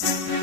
you.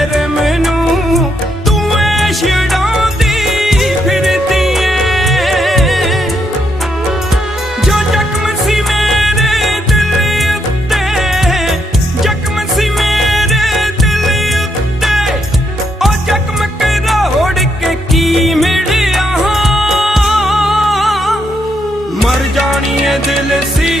ਦਿਲ ਸੀ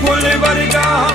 ਫੁੱਲ ਵਰਗਾ।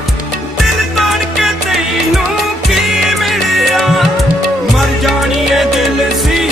ਦਿਲ ਤਾੜ ਕੇ ਤੈਨੂੰ ਮਿਲਿਆ? ਮਰ ਜਾਣੀ ਦਿਲ ਸੀ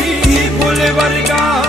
ਫੁੱਲ ਵਰਗਾ।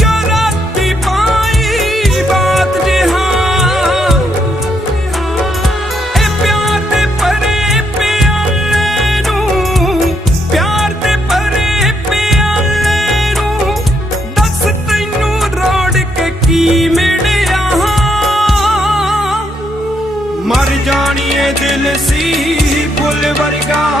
ਦਿਲ ਸੀ ਫੁੱਲ ਵਰਗਾ।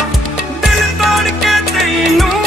ਦਿਲ ਤੋੜ ਕੇ ਤੈਨੂੰ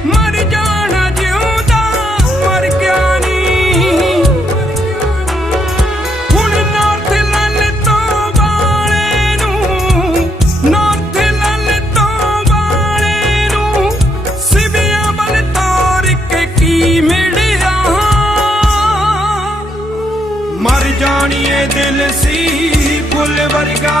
ਸੋਹਣੀਏ ਦਿਲ ਸੀ ਫੁੱਲ ਵਰਗਾ।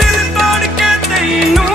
ਦਿਲ ਤੋੜ ਕੇ ਤੈਨੂੰ